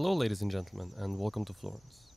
Hello, ladies and gentlemen, and welcome to Florence.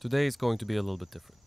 Today is going to be a little bit different.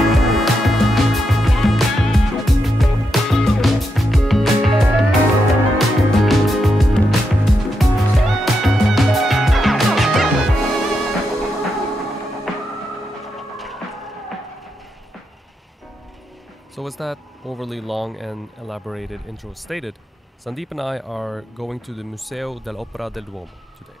And elaborated intro stated, Sandeep and I are going to the Museo dell'Opera del Duomo today.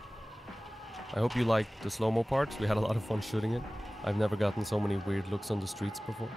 I hope you liked the slow mo part, We had a lot of fun shooting it. I've never gotten so many weird looks on the streets before.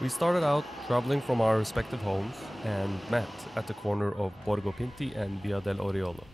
We started out traveling from our respective homes and met at the corner of Borgo Pinti and Via del Oriolo.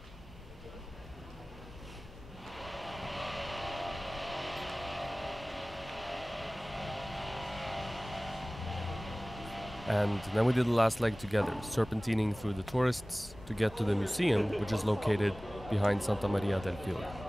And then we did the last leg together, serpentining through the tourists to get to the museum, which is located behind Santa Maria del Fiore.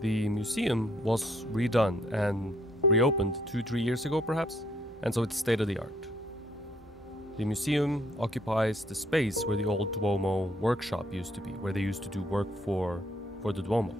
The museum was redone and reopened two, three years ago, perhaps, and so it's state of the art. The museum occupies the space where the old Duomo workshop used to be, where they used to do work for, for the Duomo.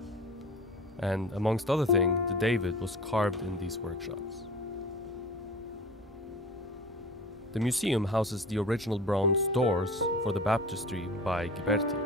And amongst other things, the David was carved in these workshops. The museum houses the original bronze doors for the baptistry by Ghiberti.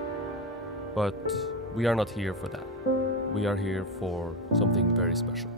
But we are not here for that we are here for something very special.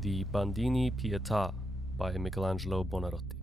The Bandini Pietà by Michelangelo Buonarroti.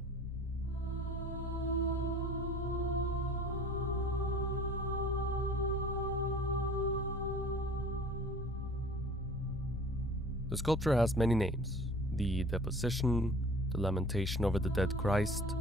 The sculpture has many names the Deposition, the Lamentation over the Dead Christ,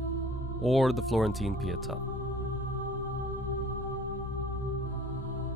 or the Florentine Pietà.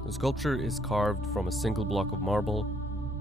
The sculpture is carved from a single block of marble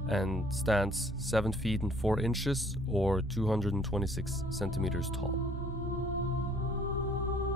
and stands 7 feet and 4 inches or 226 centimeters tall.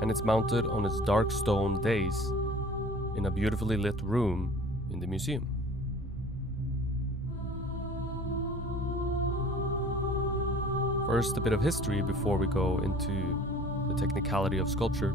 And it's mounted on its dark stone dais in a beautifully lit room in the museum. First, a bit of history before we go into the technicality of sculpture.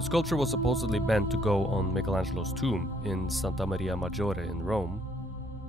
The sculpture was supposedly meant to go on Michelangelo's tomb in Santa Maria Maggiore in Rome,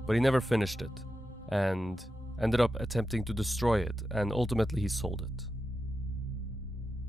but he never finished it and ended up attempting to destroy it, and ultimately he sold it.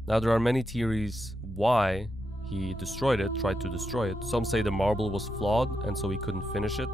Now, there are many theories why he destroyed it, tried to destroy it. Some say the marble was flawed and so he couldn't finish it.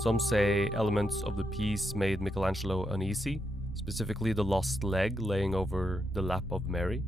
Some say elements of the piece made Michelangelo uneasy, specifically the lost leg laying over the lap of Mary.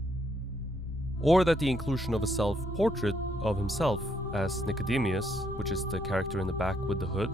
Or that the inclusion of a self portrait of himself as Nicodemus, which is the character in the back with the hood,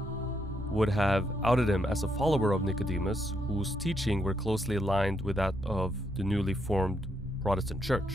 would have outed him as a follower of Nicodemus, whose teaching were closely aligned with that of the newly formed Protestant church.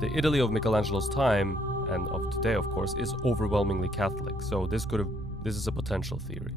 The Italy of Michelangelo's time, and of today of course, is overwhelmingly Catholic, so this could have this is a potential theory.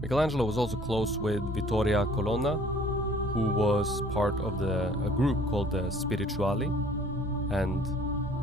Michelangelo was also close with Vittoria Colonna, who was part of the a group called the Spirituali, and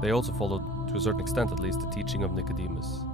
they also followed, to a certain extent at least, the teaching of Nicodemus.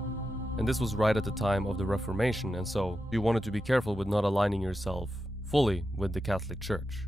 And this was right at the time of the Reformation, and so you wanted to be careful with not aligning yourself fully with the Catholic Church,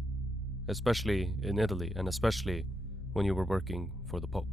especially in Italy, and especially when you were working for the Pope.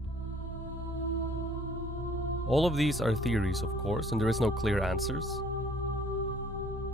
All of these are theories, of course, and there is no clear answers.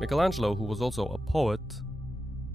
Michelangelo, who was also a poet,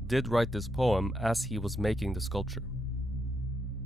did write this poem as he was making the sculpture.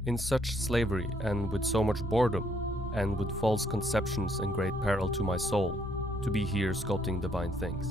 In such slavery and with so much boredom, and with false conceptions and great peril to my soul, to be here sculpting divine things.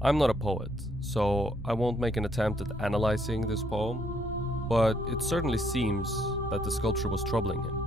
I'm not a poet, so I won't make an attempt at analyzing this poem, but it certainly seems that the sculpture was troubling him.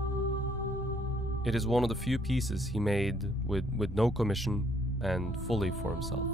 It is one of the few pieces he made with, with no commission and fully for himself.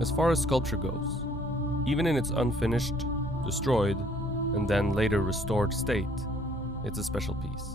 As far as sculpture goes, even in its unfinished, destroyed, and then later restored state, it's a special piece.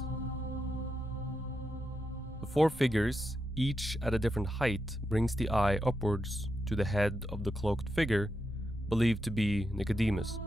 The four figures, each at a different height, brings the eye upwards to the head of the cloaked figure, believed to be Nicodemus.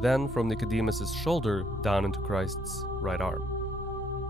Then from Nicodemus's shoulder down into Christ's right arm.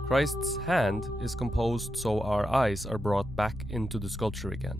Christ's hand is composed so our eyes are brought back into the sculpture again.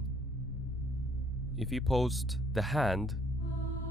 If he posed the hand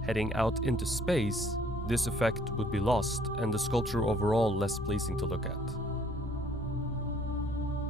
heading out into space, this effect would be lost and the sculpture overall less pleasing to look at.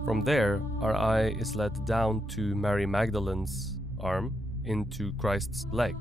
From there, our eye is led down to Mary Magdalene's arm into Christ's leg,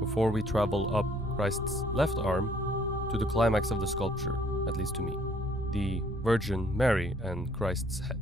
before we travel up Christ's left arm to the climax of the sculpture, at least to me the Virgin Mary and Christ's head.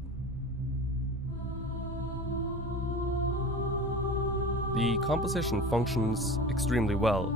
The composition functions extremely well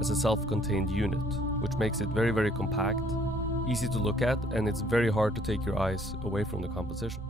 as a self contained unit, which makes it very, very compact, easy to look at, and it's very hard to take your eyes away from the composition.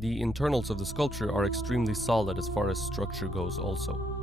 The internals of the sculpture are extremely solid as far as structure goes, also.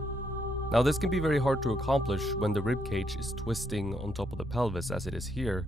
Now, this can be very hard to accomplish when the ribcage is twisting on top of the pelvis, as it is here,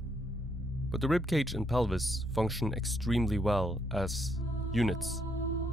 but the ribcage and pelvis function extremely well as units,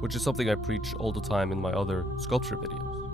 which is something I preach all the time in my other sculpture videos.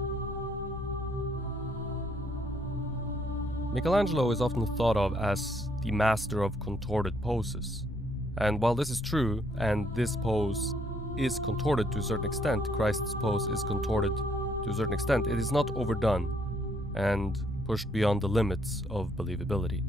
Michelangelo is often thought of as the master of contorted poses. And while this is true, and this pose is contorted to a certain extent, Christ's pose is contorted to a certain extent, it is not overdone and pushed beyond the limits of believability.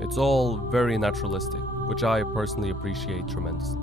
It's all very naturalistic, which I personally appreciate tremendously.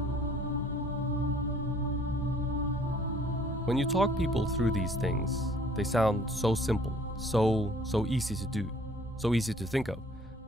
When you talk people through these things, they sound so simple, so so easy to do, so easy to think of.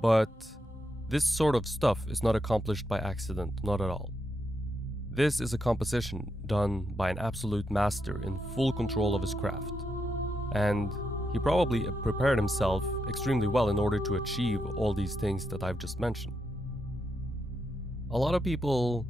But this sort of stuff is not accomplished by accident, not at all. This is a composition done by an absolute master in full control of his craft. And he probably prepared himself extremely well in order to achieve all these things that I've just mentioned. A lot of people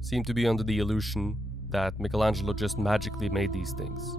seem to be under the illusion that Michelangelo just magically made these things.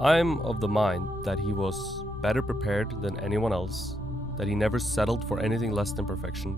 I'm of the mind that he was better prepared than anyone else, that he never settled for anything less than perfection,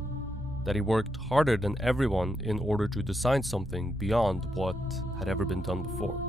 that he worked harder than everyone in order to design something beyond what had ever been done before.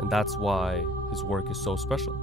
And that's why his work is so special.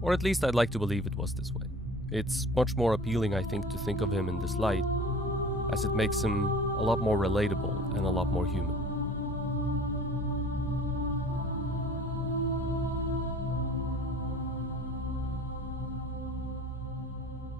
Or at least I'd like to believe it was this way. It's much more appealing, I think, to think of him in this light, as it makes him a lot more relatable and a lot more human.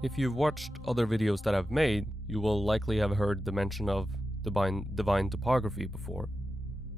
If you've watched other videos that I've made, you will likely have heard the mention of divine, divine topography before.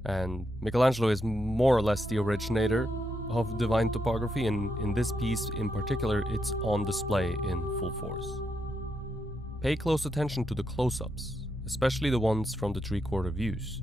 And Michelangelo is more or less the originator of divine topography, and in this piece in particular, it's on display in full force. Pay close attention to the close ups, especially the ones from the three quarter views.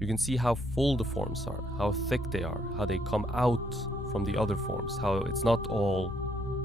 You can see how full the forms are, how thick they are, how they come out from the other forms, how it's not all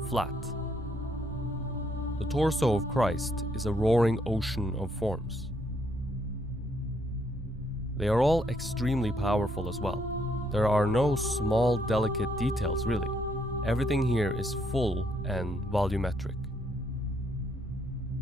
flat. The torso of Christ is a roaring ocean of forms. They are all extremely powerful as well. There are no small, delicate details, really. Everything here is full and volumetric.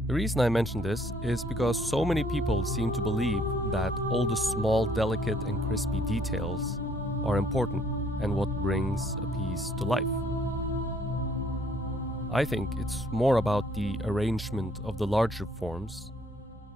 The reason I mention this is because so many people seem to believe that all the small, delicate, and crispy details are important and what brings a piece to life. I think it's more about the arrangement of the larger forms,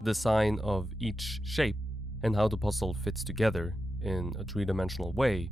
the design of each shape, and how the puzzle fits together in a three dimensional way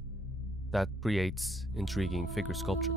that creates intriguing figure sculpture.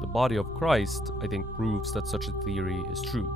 The body of Christ, I think, proves that such a theory is true,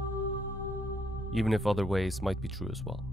even if other ways might be true as well.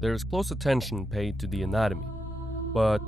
There is close attention paid to the anatomy, but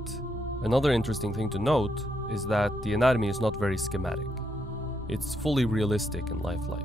another interesting thing to note is that the anatomy is not very schematic. It's fully realistic and lifelike,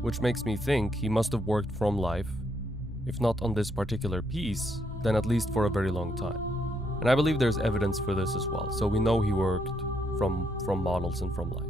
which makes me think he must have worked from life if not on this particular piece, then at least for a very long time. And I believe there's evidence for this as well, so we know he worked from, from models and from life.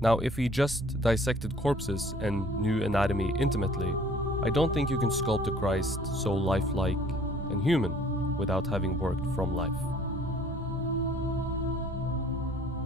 Now, if he just dissected corpses and knew anatomy intimately, I don't think you can sculpt a Christ so lifelike and human without having worked from life.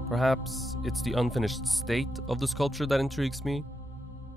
Perhaps it's the unfinished state of the sculpture that intrigues me,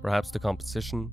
perhaps the composition,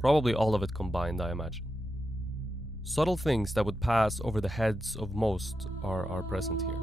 Probably all of it combined, I imagine. Subtle things that would pass over the heads of most are, are present here.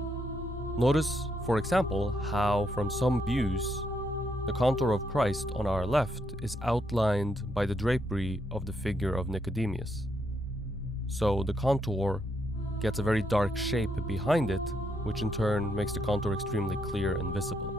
Notice, for example, how from some views, the contour of Christ on our left is outlined by the drapery of the figure of Nicodemus. So the contour gets a very dark shape behind it, which in turn makes the contour extremely clear and visible.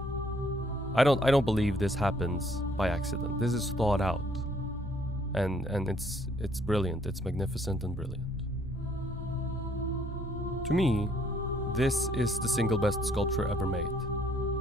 I don't I don't believe this happens by accident. This is thought out and and it's it's brilliant. It's magnificent and brilliant. To me, this is the single best sculpture ever made,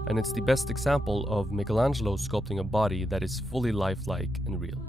and it's the best example of Michelangelo sculpting a body that is fully lifelike and real.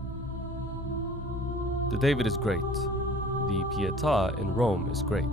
The David is great. The Pietà in Rome is great.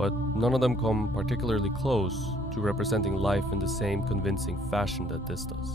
But none of them come particularly close to representing life in the same convincing fashion that this does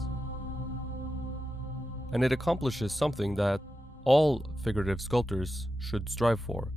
and it accomplishes something that all figurative sculptors should strive for,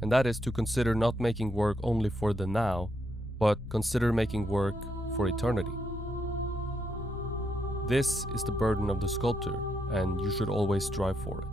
and that is to consider not making work only for the now, but consider making work for eternity. This is the burden of the sculptor, and you should always strive for it.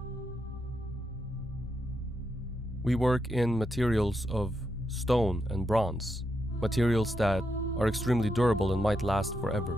We work in materials of stone and bronze, materials that are extremely durable and might last forever.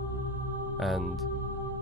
And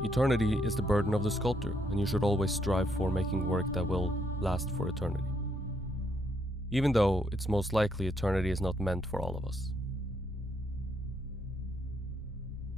Eternity is the burden of the sculptor, and you should always strive for making work that will last for eternity. Even though it's most likely eternity is not meant for all of us.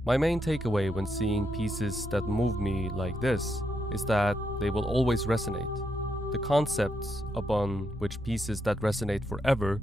My main takeaway when seeing pieces that move me like this is that they will always resonate. The concepts upon which pieces that resonate forever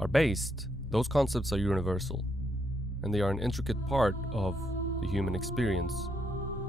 are based, those concepts are universal, and they are an intricate part of the human experience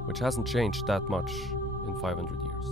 which hasn't changed that much in 500 years.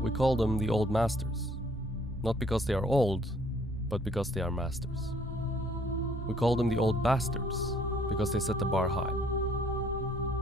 We call them the Old Masters, not because they are old, but because they are masters. We call them the Old Bastards because they set the bar high.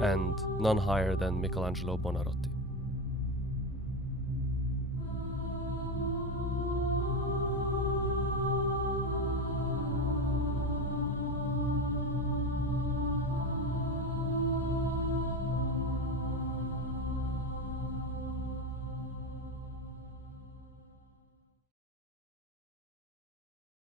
and none higher than Michelangelo Buonarroti.